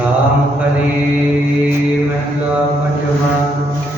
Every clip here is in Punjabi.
ਰਾਮ ਕਲੀ ਮਹਿਲਾ ਪੰਜਵਾ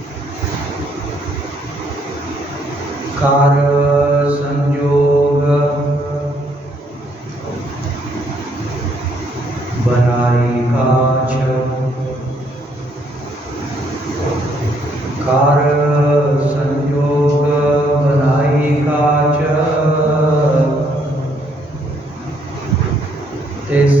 ਤਿਸ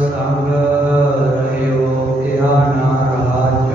ਸੰਗ ਰਹਿਓ ਕਿਆ ਨਾ ਰਾਜ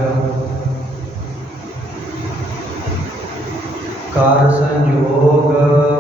ਕਰ ਸੰਜੋਗ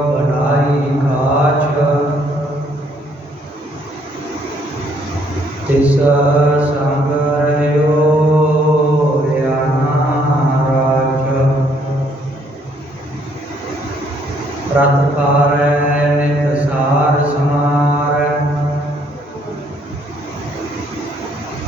ਬਣਾਈ ਕਾਛ ਤਿਸ ਸੰਗ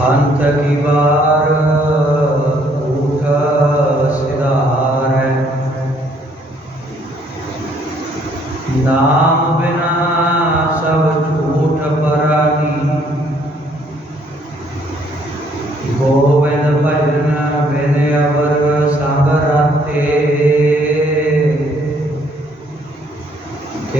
ਅੰਤ ਕੀ ਵਾਰ?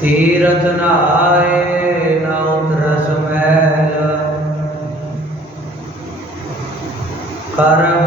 ਤੀਰਥ ਨਾਏ ਨਾ ਉਤਰਸ ਮੈਲ ਕਰਮ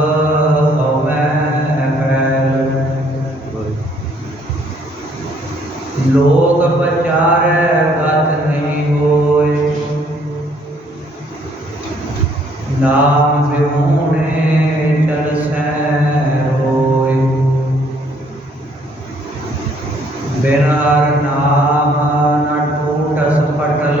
ਬਿਨਾਰ ਨਾਮ ਨ ਟੂਟਸ ਪਟਲ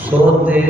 ਸੋਤੇ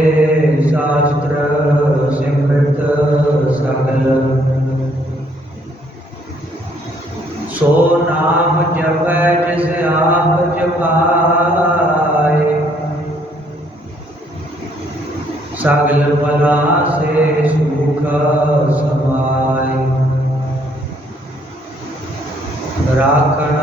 ਸ਼ਾਸਤਰ ਸਿਮਰਤ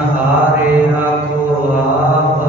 ਹਾਰੇ ਆਖੋ ਆਪ।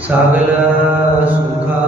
ਸਗਲ ਸੁਖਾ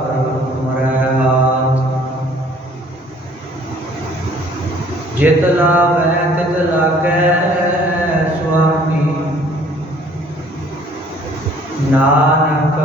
ਪਰਮਰੈ ਹਾਥ ਜਿਤ ਲਾਵੈ, ਤਿਤ ਲਾਗੈ ਸੁਆਮੀ। ਨਾਨਕ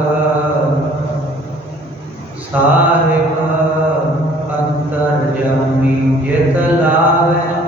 ਸਾਹਿਬ ਅੰਤਰ ਜਾਮੀ। ਜਿਤ ਲਾਵੈ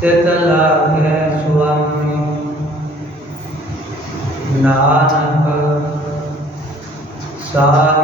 ਤਿਤ ਲਾਗੈ ਸੁਆਮੀ। ਨਾਨਕ ਸਾਹਿਬ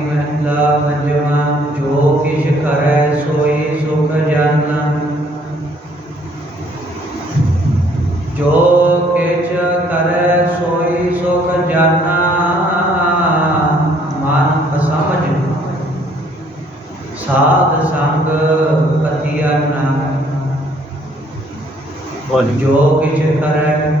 ਜੋ ਕਿਛ ਕਰੈ।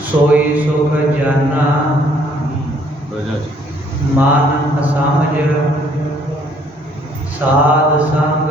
ਸੋਈ ਸੁਖ ਜਾਨਾ। ਮਨ ਅਸਮਝ। ਸਾਧ ਸੰਗ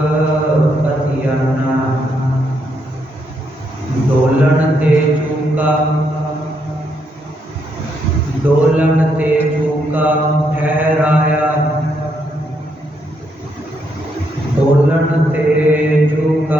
ਪਤੀਆਨਾ ਡੋਲਣ ਤੇ ਚੂਕਾ। ਡੋਲਣ ਤੇ ਚੂਕਾ ਠਹਿਰਾਇਆ ਡੋਲਣ ਤੇ ਚੂਕਾ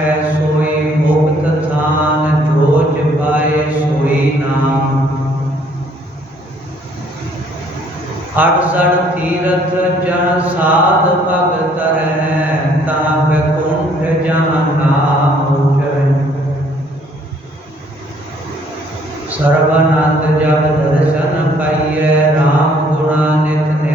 ਹੈ ਸੋਈ ਮੁਕਤ ਥਾਨ ਜੋ ਜਪਾਏ ਸੋਈ ਨਾਮ। ਅਠ ਸੜ ਤੀਰਥ ਜਨ ਸਾਧ ਭਗਤ ਰਹਿ, ਤਾ ਬੈਕੁੰਠ ਜਾਂ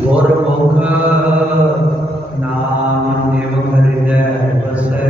ਗੁਰਮੁਖ ਨਾਮ ਨਿਵ ਹਰਿਦੈ ਵਸੈ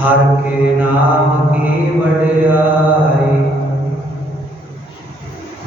ਹਰ ਕੇ ਨਾਮ ਕੀ ਵਡਿਆਈ?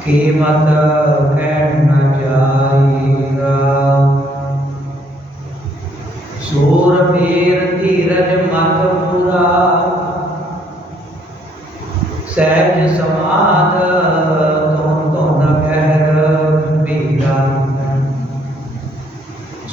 ਕੀਮਤ ਕਹਿ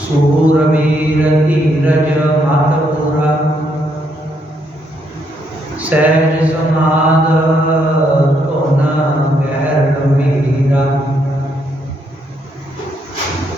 ਸੂਰਵੀਰ ਧੀਰਜ ਮਤ ਪੂਰਾ ਸਹਿਜ ਸਮਾਦ ਧੁਨ ਗਹਿਰ ਗੰਭੀਰਾ।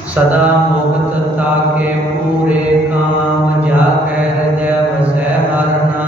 ਸਦਾ ਮੁਕਤ ਤਾਕੇ ਪੂਰੇ ਕਾਮ ਜਾ ਕੈ ਹਿਰਦੈ ਵਸੈ ਹਰਨਾ।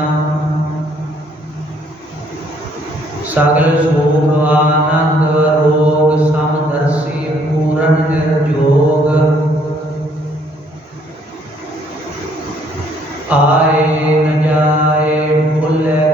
ਸਗਲ ਸੋਭਾਨਾ ਆਏ ਨ ਜਾਏ ਭੁੱਲੇ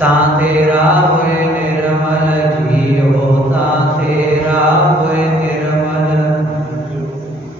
ਤਾਂ ਤੇਰਾ ਹੋਏ ਨਿਰਮਲ ਜੀਵੋ ਤਾਂ ਤੇਰਾ ਹੋਏ ਨਿਰਮਲ।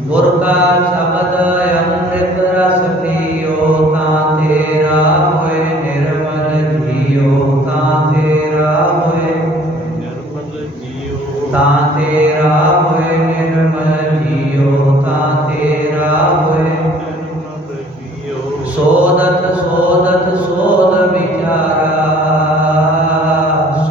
ਗੁਰ ਕਾ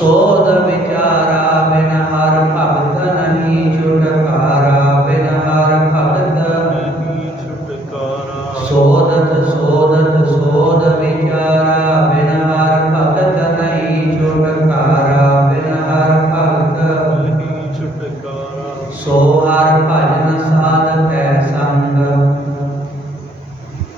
son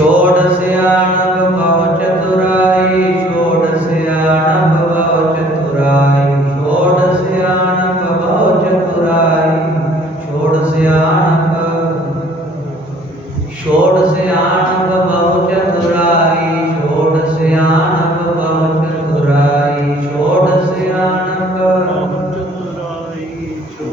choras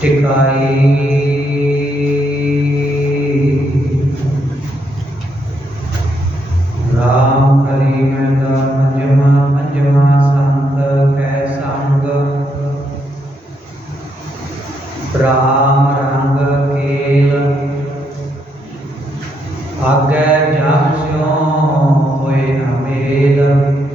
ਟਿਕਾਈ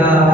nada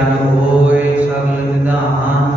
ਜਨ ਹੋਏ ਸਰਲ ਨਿਧਾਨ।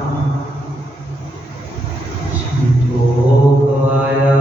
ਸੰਤੋਖ ਆਇਆ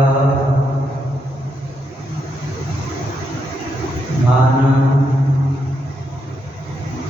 ਮਨ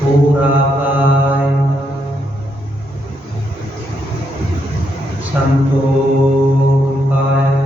ਪੂਰਾ ਪਾਇ ਸੰਤੋਖ ਪਾਇ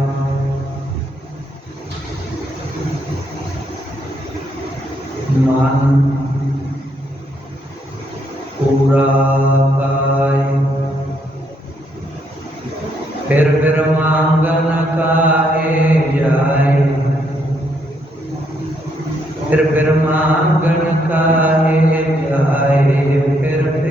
ਮਨ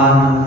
ਮਨ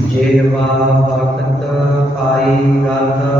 ਜੇਵਾ ਵਕਤ ਪਾਈ ਰਤ